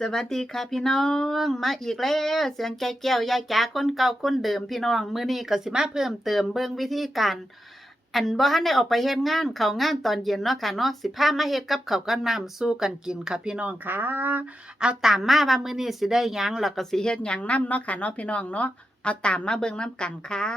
สวัสดีค่ะพี่น้องมาอีกแล้วเสียงใจแก้วยายจ๋าคนเก่าคนเดิมพี่น้องมื้อนี้ก็สิมาเพิ่มเติมเบิ่งวิธีการอันบ่ทันได้ออกไปเฮ็ดงานเข้างานตอนเย็นเนาะค่ะเนาะสิพามาเฮ็ดกับเขากับน้ำสู้กันกินค่ะพี่น้องค่ะ เอาตามมาว่ามื้อนี้สิได้หยังแล้วก็สิเฮ็ดหยังนํเนาะค่ะเนาะพี่น้องเนาะเอาตามมาเบิ่งนํกันค่ะ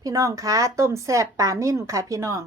พี่น้องคะต้มแซ่บปลานิ่นค่ะพี่น้อง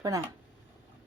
พุ่นน่ะ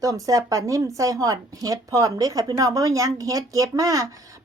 ต้มแซ่บปลานิ่มใส่หอดเห็ดพร้อมเด้วยค่ะพี่น้องเพราะว่ายังเห็ดเก็บมา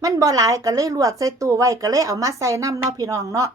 มันบ่หลายก็เลยลวกใส่ตู้ไว้ก็เลยเอามาใส่น้ำเนาะพี่น้องเนาะ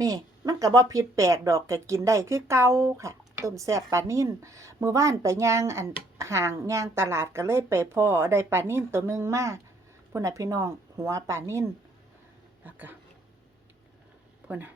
นี่ มันก็บ่ผิดแปลกดอกก็กินได้คือเก่าค่ะ ต้มแซ่บปลานิ่มมือวานไปย่างอันห่างย่างตลาดก็เลยไปพ่อได้ปลานิ่มตัวหนึงมาพุ่นน่ะพี่น้องหัวปลานิ่มแล้วก็พุ่นน่ะ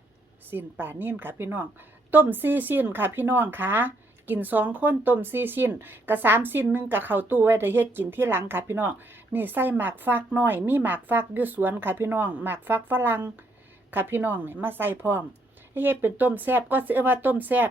สิ้นปลานิ่มค่ะพี่น้อง ต้มซี่สิ้นค่ะพี่น้องค่ะ กินสองคนต้มสี่ชิ้นกะสามชิ้นนึงกะเข้าตู้ไว้แต่เฮ็ดกินที่หลังค่ะพี่น้องนี่ใส่หมากฟักน้อย มีหมากฟักอยู่สวนค่ะพี่น้องหมากฟักฝรั่งค่ะพี่น้องนี่มาใส่พร้อมเฮ็ดเป็นต้มแซ่บก็เรียว่าต้มแซ่บ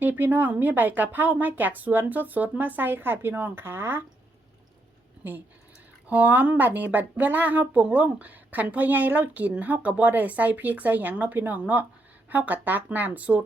นี่พี่น้องมีใบกะเพรามาจากสวนสดๆมาใส่ค่ะพี่น้องค่ะนี่หอมบัดนี้บัดเวลาเฮาปรุงลงคันพ่อใหญ่เรากินเฮาก็บ่ได้ใส่พริกใส่หยังเนาะพี่น้องเนาะเฮาก็ตักน้ำซุป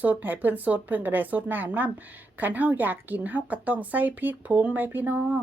สดให้เพิ่นสดเพิ่นก็ได้สดน้ำน้ำคันเฮาอยากกินเฮาก็ต้องใส่พริกผงแม่พี่น้อง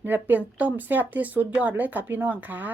นี่ละเป็นต้มแซ่บที่สุดยอดเลยค่ะพี่น้องคะ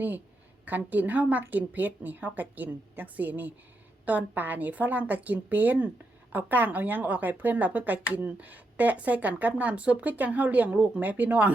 นี่คันกินเฮามักกินเผ็ดนี่เฮาก็กินจังซี่นี่ ตอนป่านี่ฝรั่งก็กินเป็นเอาก้างเอายังออกให้เพิ่อนแล้วเพิ่นก็กิน แตะใส่กันกับน้ำซุปคือจังเฮาเลี้ยงลูกแม่พี่น้อง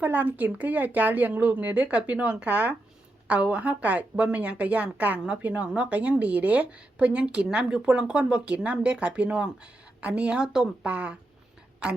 ฝรั่งกินคือยาจาเลี้ยงลูกเนี่ยเด้อค่ะพี่น้องค่ะ เอาเฮากะบ่แม่นหยังกะย่านกลางเนาะพี่น้องเนาะก็ยังดีเด้เพิ่นยังกินน้ำอยู่ผู้ลังคนบ่กินน้ำเด้ค่ะพี่น้อง อันนี้เฮาต้มปลาอัน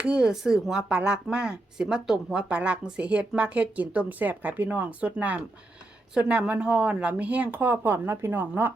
คือซื้อหัวปลาลักมาสิมาต้มหัวปลาลักสิเฮ็ดมากเฮ็ดกินต้มแซ่บค่ะพี่น้องสดน้ำสดน้ำมันร้อนแล้วมีแห้งคอพร้อมเนาะพี่น้องเนาะ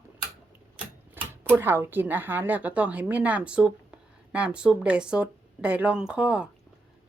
ผู้เฒ่ากินอาหารแล้วก็ต้องให้มีน้ำซุปน้ำซุปได้สดได้ร่องคอ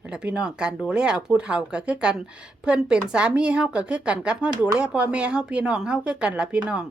แหละพี่น้องการดูแลเอาผู้เฒ่าก็คือกันเพื่อนเป็นสามีเฮาก็คือกันกับเฮาดูแลพ่อแม่เฮาพี่น้องเฮาคือกันล่ะพี่น้อง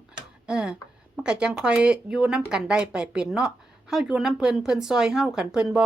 เออ มันก็จังคอยอยู่นํกันได้ไปเป็นเนาะเฮาอยู่นํเพิ่นเพิ่นซอยเฮาคันเพิ่นบ่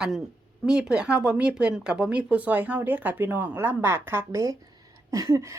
อันมีเพิ่นเฮาบ่มีเพิ่นก็บ่มีผู้ซอยเฮาเด้ค่ะพี่น้องลำบากคักเด้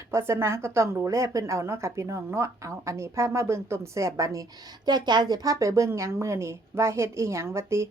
เพราะฉะนั้นก็ต้องดูแลเพิ่นเอาเนาะค่ะพี่น้องเนาะเอาอันนี้พามาเบิ่งต้มแซ่บบัดนี้ย่าจ๋าสิพาไปเบิ่งหยังมื้อนี้ว่าเฮ็ดอีหยังว่าติ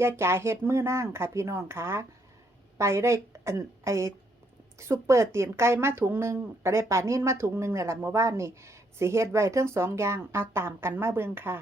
ย่าจ๋าเฮ็ดมื้อนางค่ะพี่น้องค่ะ ไปได้อันไอซุปเปอร์เตียนไก่มาถุงหนึ่งก็ได้ปลานิ่นมาถุงหนึ่งเนี่ยแหละเมื่อวานนี่สิเฮ็ดไว้ทั้งสองอย่างเอาตามกันมาเบิ่งค่ะ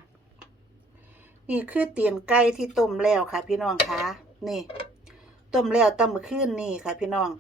นี่คือเตียนไก่ที่ต้มแล้วค่ะ พี่น้องคะนี่ต้มแล้วตั้งมื้อคืนนี่ค่ะ พี่น้อง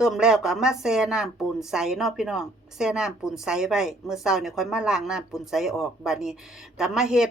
ต้มแล้วก็มาแช่น้ำปูนใสเนาะพี่น้องแช่น้ำปูนใสไว้มื้อเช้าเนี่ยค่อยมาล้างน้ำปูนใสออกบัดนี้ก็มาเฮ็ด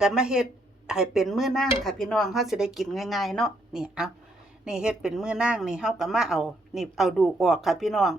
ก็มาเฮ็ดให้เป็นมื้อนางค่ะพี่น้องเฮาสิได้กินง่าย ๆ เนาะนี่เอา นี่เฮ็ดเป็นมือนางนี่เฮาก็มาเอา นี่เอาดูออกค่ะพี่น้อง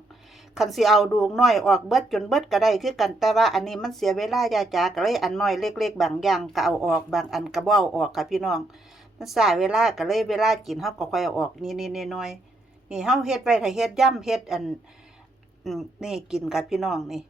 คันสิเอาดูน้อยออกเบิดจนเบิดก็ได้คือกันแต่ว่าอันนี้มันเสียเวลายาจาก็เลยอันน้อยเล็ก ๆ บางอย่างก็เอาออกบางอันก็บ่เอาออกค่ะพี่น้อง มันสายเวลาก็เลยเวลากินเฮาก็ค่อยเอาออกนี่ๆน้อยๆนี่เฮาเฮ็ดไว้ถ้าเฮ็ดย่ำเฮ็ดอันอืมนี่กินกับพี่น้องนี่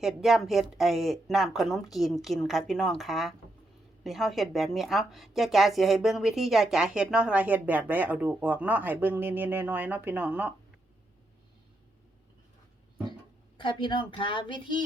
เฮ็ดย่ำเฮ็ดไอ้น้ำขนมจีนกินค่ะพี่น้องค่ะ นี่เฮาเฮ็ดแบบนี้เอายาจ๋าสิให้เบิ่งวิธียาจ๋าเฮ็ดเนาะว่าเฮ็ดแบบใดเอาดูออกเนาะให้เบิ่งนิดๆน้อยๆเนาะพี่น้องเนาะค่ะพี่น้องคะวิธี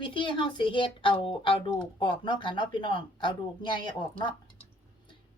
วิธีเฮาสิเฮ็ดเอาเอาดูออกเนาะค่ะเนาะพี่น้องเอาดูใหญ่ออกเนาะ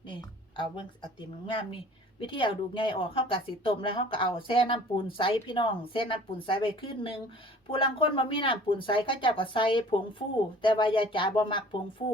นี่เอาเบิ่งเอาตีนงามนี่วิธีเอาดูกใหญ่ออกเฮาก็สิต้มแล้วเฮาก็เอาแช่น้ำปูนใสพี่น้องแช่น้ำปูนใสไว้คืนหนึงผู้ลังคนบ่มีน้ำปูนใสเขาเจ้าก็ใส่ผงฟู แต่ว่ายาจ๋าบ่มักผงฟู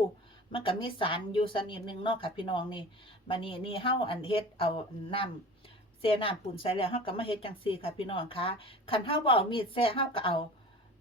มันก็มีสารอยู่สนิดหนึงเนาะค่ะพี่น้องนี่บัดนี้นี่เฮาอันเฮ็ดเอาน้ำแช่น้ำปูนใส่แล้วเฮาก็มาเฮ็ดจังซี่ค่ะพี่น้องคะคันเฮาบ่เอามีดแซะเฮาก็เอา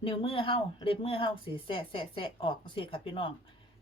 นิ้วมือเฮาเล็บมือเฮาสิแซะแซะแซะออกซี่ค่ะพี่น้อง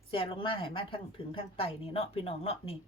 แซะลงมาให้มาทั้งถึงทางไตนี่เนาะพี่น้องเนาะนี่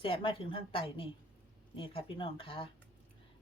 แซะมาถึงทางไตนี่ นี่ค่ะพี่น้องคะ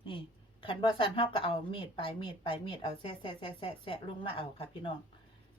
นี่คันบ่ซั่นเฮาก็เอามีดปลายมีดปลายมีดเอาแซะแซะแซะแซะแซะลงมาเอาค่ะพี่น้อง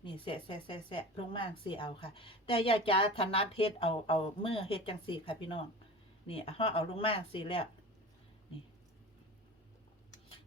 นี่แซะแซะแซะแซะลงมาสิเอาค่ะ แต่ยายจ๋าถนัดเฮ็ดเอาเอาเมื่อเฮ็ดจังซี่ค่ะพี่น้องนี่เฮาเอาลงมาสิแล้วนี่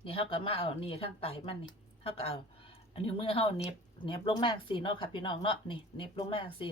นี่เฮาก็มาเอานี่ทางไตมันนี่เฮาก็เอาอันนี้มือเฮาเน็บเน็บลงมากสิเนาะค่ะ พี่น้องเนาะนี่เน็บลงมากสิ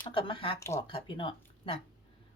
เฮาก็มาหากอกค่ะ พี่น้องน่ะ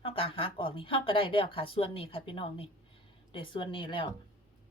เฮาก็หักออกนี่เฮาก็ได้แล้วค่ะ ส่วนนี้ค่ะ พี่น้องนี่ได้ส่วนนี้แล้ว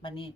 บัดนี้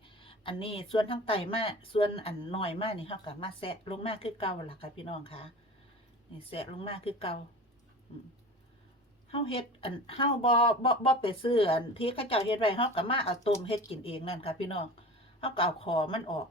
อันนี้ส่วนทั้งไตมาส่วนอันน้อยมากนี่เฮาก็มาแซะลงมากคือเก่าล่ะค่ะพี่น้องคะนี่แซะลงมากคือเก่าเฮาเฮ็ดอันเฮาบ่บ่บ่ไปซื้ออันที่เขาเจ้าเฮ็ดไว้เฮาก็มาเอาต้มเฮ็ดกินเองนั่นค่ะ พี่น้องเฮาก็เอาคอมันออก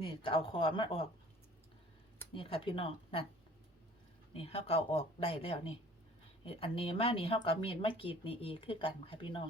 นี่ก็เอาคอมันออก นี่ค่ะ พี่น้องนั่นนี่เฮาก็เอาออกได้แล้วนี่อันนี้มานี่เฮาก็มีดมากรีดนี่อีกคือกันค่ะพี่น้อง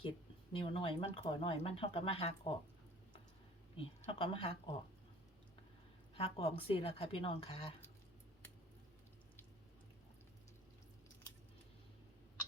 กีด นิ้วหน่อยมันขอหน่อยมันเฮาก็มาหักออก นี่เฮาก็มาหักออกหักออกสิละค่ะพี่น้องค่ะ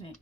นี่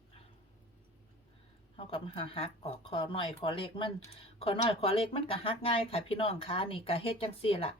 เฮาก็มาหักออกคอหน่อยคอเล็กมันคอหน้อยคอเล็กมันก็หักง่ายค่ะพี่น้องค่ะนี่ก็เฮ็ดจังซี่ละ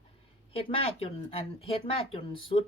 เฮ็ดมาจนอันเฮ็ดมาจนสุด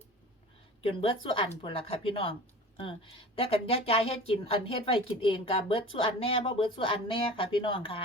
จนเบิดสุอันพุ่นละค่ะพี่น้อง เออแต่กันยาใจายเฮ็ดกินอันเฮ็ดไว้กินเองก็เบิดสุอันแน่บ่เบิดสุอันแน่ค่ะ พี่น้องค่ะ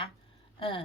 เออ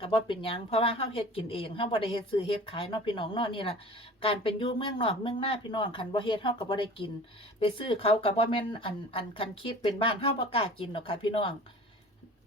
ก็บ่เป็นยังเพราะว่าเฮาเฮ็ดกินเองเฮาบ่ได้เฮ็ดซื้อเฮ็ดขายเนาะพี่น้องเนาะนี่ล่ะการเป็นอยู่เมืองนอกเมืองหน้าพี่น้องคันบ่เฮ็ดเฮาก็บ่ได้กิน ไปซื้อเขาก็บ่แม่นอันอันคันคิดเป็นบ้านเฮาบ่กล้ากินหรอกค่ะพี่น้อง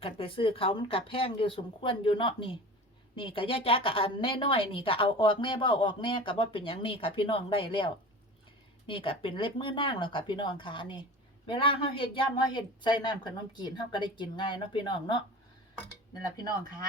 กันไปซื้อเขามันก็แพงอยู่สมควรอยู่เนาะนี่ นี่ก็ย่าจ้าก็อันแน่น้อยนี่ก็เอาออกแน่บ่อาออกแน่ก็บ่เป็นหยังนี่ค่ะพี่น้องได้แล้ว นี่ก็เป็นเล็บมือนางแล้วค่ะพี่น้องค่ะนี่ เวลาเฮาเฮ็ดย่ำเฮาเฮ็ดใส่น้ำขนมจีนเฮาก็ได้กินง่ายเนาะพี่น้องเนาะนั่นล่ะพี่น้องค่ะ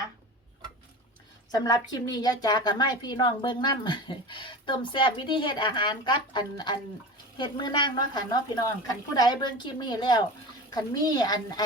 สำหรับคลิปนี้ยาจากับไม้พี่น้องเบิ่งน้ำต้มแซ่บวิธีเฮ็ดอาหารกับอันอันเฮ็ดมือนางเนาะค่ะเนาะพี่น้องคันผู้ใดเบิ่งคลิปนี้แล้วคันมีอันไอ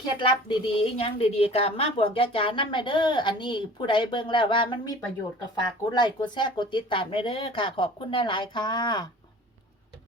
เคล็ดลับดีๆอิหยังดีๆก็มาบอกยาจานำไปเด้ออันนี้ผู้ใดเบิ่งแล้วว่ามันมีประโยชน์ก็ฝากกดไลค์กดแชร์กดติดตามไปเด้อค่ะ ขอบคุณหลายๆค่ะ